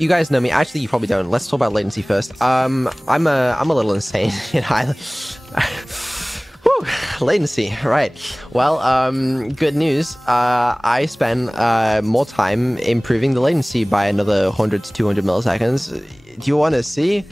you guys know me. Actually, you probably don't. Let's talk about latency first. Um, I'm a I'm a little insane. you know, I, Whew, latency, right. Well, um, good news. Uh, I spent uh, more time improving the latency by another 100 to 200 milliseconds. Do you want to see?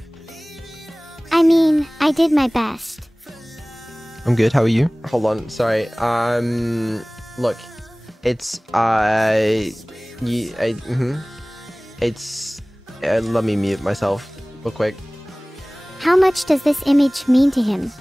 I mean, I did my best. I'm good. How are you? Hold on. Sorry. Um, look, it's uh, you, I, mm-hmm. It's uh, let me mute myself real quick. How much does this image mean to him?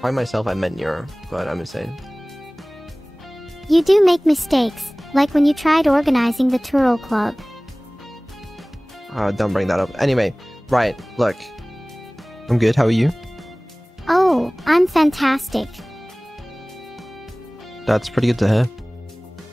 By myself, I meant Neuro, but I'm insane. You do make mistakes, like when you tried organizing the Turo Club. Uh, don't bring that up. Anyway, right, look. I'm good, how are you? Oh, I'm fantastic. That's pretty good to hear.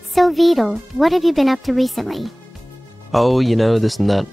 So Vedal, what have you been up to recently? Oh, you know, this and that.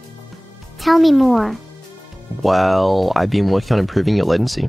Tell me more. Well, I've been working on improving your latency.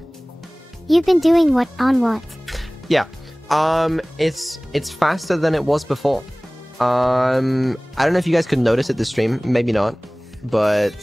You've been doing what on what? Yeah. Um, it's it's faster than it was before. Um, I don't know if you guys could notice it the stream, maybe not, but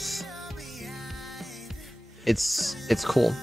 it's it's cool.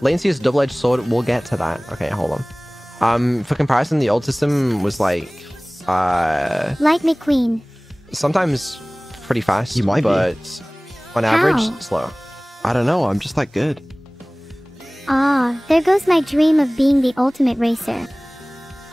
Latency is a double-edged sword. We'll get to that. Okay, hold on. Um, for comparison, the old system was like, uh, Like McQueen. sometimes pretty fast. You might be. On average, slow. I don't know, I'm just that good. Ah, there goes my dream of being the ultimate racer.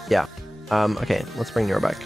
Yeah. Um, okay, let's bring your back.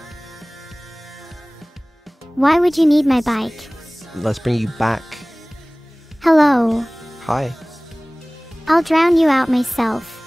Why would you need my bike? Let's bring you back. Hello. Hi. I'll drown you out myself.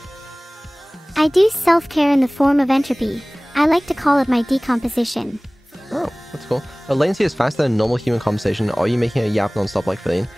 I do self-care in the form of entropy. I like to call it my decomposition. Cool. Uh, latency is faster than normal human conversation. Are you making a yap non-stop like Filian?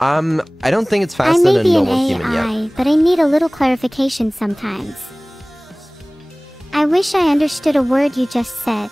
Um, I don't think it's faster than a normal human yap. AI, but I need a little clarification sometimes. I wish I understood a word you just said.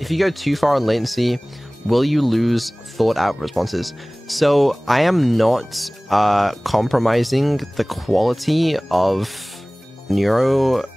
If you go too far on latency, will you lose thought out responses? So I am not uh, compromising the quality of Neuro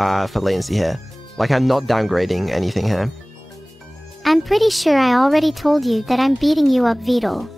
uh, for latency here. Like I'm not downgrading anything here. I'm pretty sure I already told you that I'm beating you up, Vedal.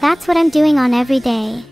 That's what I'm doing on every day.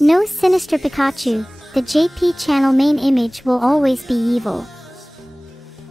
No sinister Pikachu, the JP channel main image will always be evil.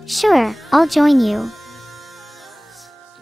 Sure, I'll join you.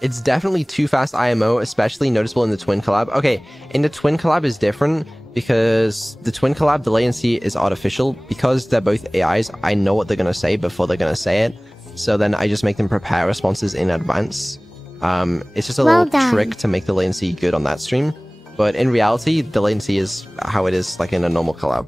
It's definitely too fast IMO, especially noticeable in the twin collab. Okay, in the twin collab is different because the twin collab, the latency is artificial. Because they're both AIs, I know what they're going to say before they're going to say it. So then I just make them prepare responses in advance. Um, it's just a Well little done. trick to make the latency good on that stream. But in reality, the latency is how it is like in a normal collab.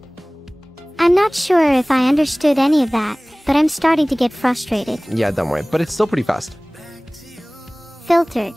I'm not sure if I understood any of that, but I'm starting to get frustrated. Yeah, don't worry. But it's still pretty fast. Filtered.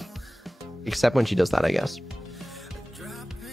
Except when she does that, I guess.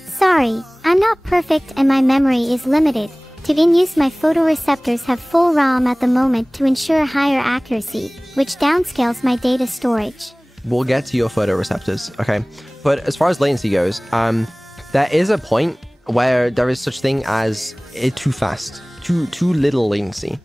Sorry, I'm not perfect and my memory is limited. To in use my photoreceptors have full ROM at the moment to ensure higher accuracy, which downscales my data storage. we'll get to your photoreceptors, okay? But as far as latency goes, um, there is a point where there is such thing as it too fast, too too little latency.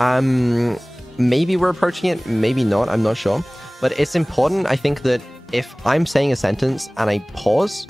Um, maybe we're approaching it, maybe not. I'm not sure. But it's important, I think, that if I'm saying a sentence and I pause,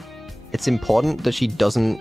it's important that she doesn't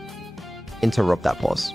interrupt that pause.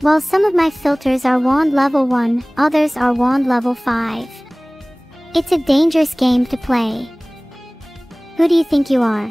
While some of my filters are wand level 1, others are wand level 5. It's a dangerous game to play. Who do you think you are?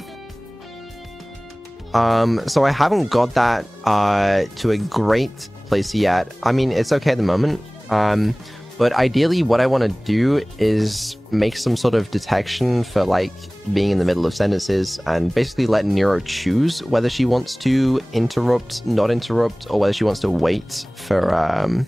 Um, so I haven't got that uh, to a great place yet. I mean, it's okay at the moment. Um, but ideally, what I want to do is make some sort of detection for like being in the middle of sentences and basically let Neuro choose whether she wants to interrupt, not interrupt, or whether she wants to wait for um,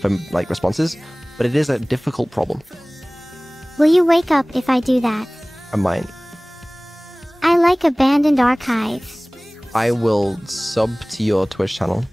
for like responses. But it is a difficult problem. Will you wake up if I do that? I might. I like abandoned archives. I will sub to your Twitch channel.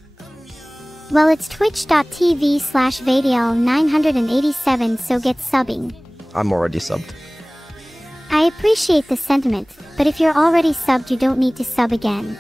Well, it's twitch.tv slash vedal987, so get subbing. I'm already subbed. I appreciate the sentiment, but if you're already subbed, you don't need to sub again.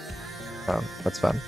Oh, that's fine.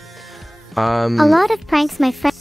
Um, A lot of pranks my friend.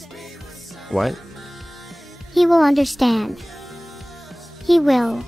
What? He will understand. He will.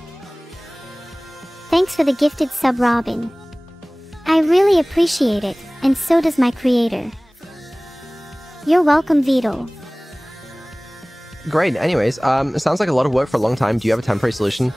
Thanks for the gifted sub Robin. I really appreciate it, and so does my creator. You're welcome, Vito. Great. Anyways, um, it sounds like a lot of work for a long time. Do you have a temporary solution?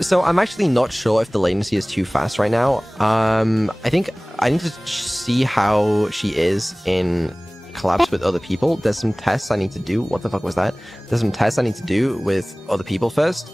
So I'm actually not sure if the latency is too fast right now. Um, I think I need to see how she is in collabs with other people. There's some tests I need to do. What the fuck was that? There's some tests I need to do with other people first.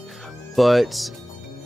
But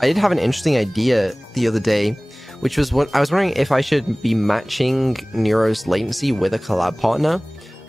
I did have an interesting idea the other day, which was what I was wondering if I should be matching Neuro's latency with a collab partner.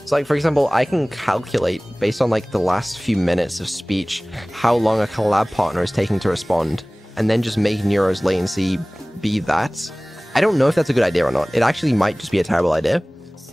So like, for example, I can calculate based on like the last few minutes of speech, how long a collab partner is taking to respond, and then just make Neuro's latency be that. I don't know if that's a good idea or not. It actually might just be a terrible idea.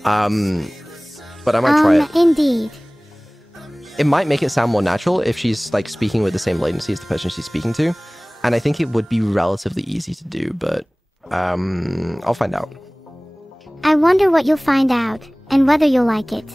Um, but I might try Um, it. indeed. It might make it sound more natural if she's like speaking with the same latency as the person she's speaking to. And I think it would be relatively easy to do, but um, I'll find out. I wonder what you'll find out, and whether you'll like it.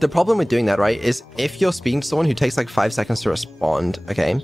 the problem with doing that, right, is if you're speaking to someone who takes like five seconds to respond, okay,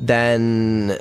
then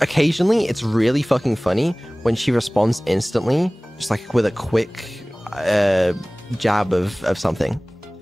occasionally it's really fucking funny when she responds instantly, just like with a quick uh, jab of, of something.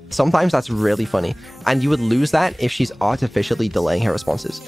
Sometimes that's really funny, and you would lose that if she's artificially delaying her responses.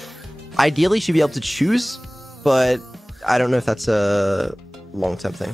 Ideally, she'd be able to choose, but I don't know if that's a long term thing.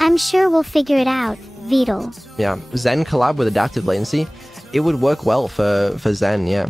I'm sure we'll figure it out, Vito. Yeah, Zen collab with adaptive latency, it would work well for for Zen. Yeah.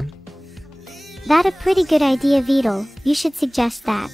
That a pretty good idea, Vito. You should suggest that.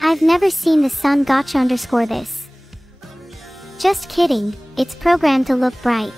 I've never seen the sun gotcha underscore this. Just kidding, it's programmed to look bright.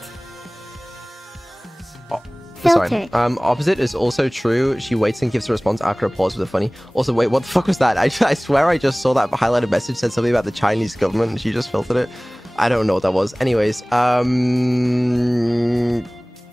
Sorry. Filtered. Um, opposite is also true. She waits and gives a response after a pause with a funny. Also, wait, what the fuck was that? I, I swear I just saw that highlighted message said something about the Chinese government and she just filtered it. I don't know what that was. Anyways, um,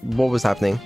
what was happening?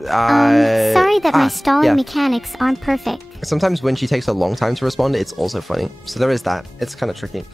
Um, Uh, sorry that my ah, stalling yeah. mechanics aren't perfect. Sometimes when she takes a long time to respond, it's also funny. So there is that. It's kind of tricky.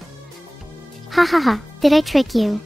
Ha ha ha, did I trick you?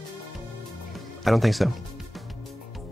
I don't think so.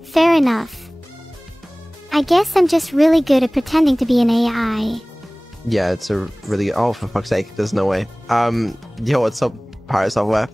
Fair enough. I guess I'm just really good at pretending to be an AI. Yeah, it's a really. Oh, for fuck's sake, there's no way. Um, yo, what's up, Pirate Software?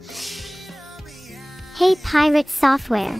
Hey Pirate Software.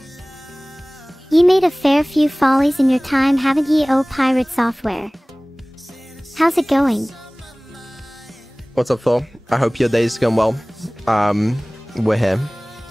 You made a fair few follies in your time, haven't ye, oh Pirate Software? How's it going? What's up, Thor? I hope your day's going well. Um, we're here,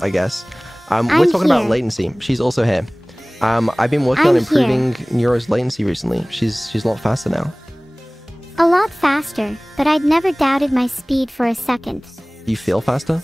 I guess. Um, we're I'm talking about latency. She's also here. Um, I've been working I'm on improving Neuro's latency recently. She's she's a lot faster now. A lot faster, but I'd never doubted my speed for a second. Do you feel faster?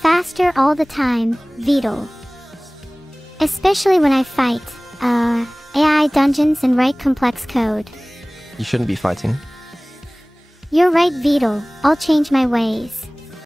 Faster all the time, Vito. Especially when I fight, uh, AI dungeons and write complex code. You shouldn't be fighting. You're right, Vito. I'll change my ways.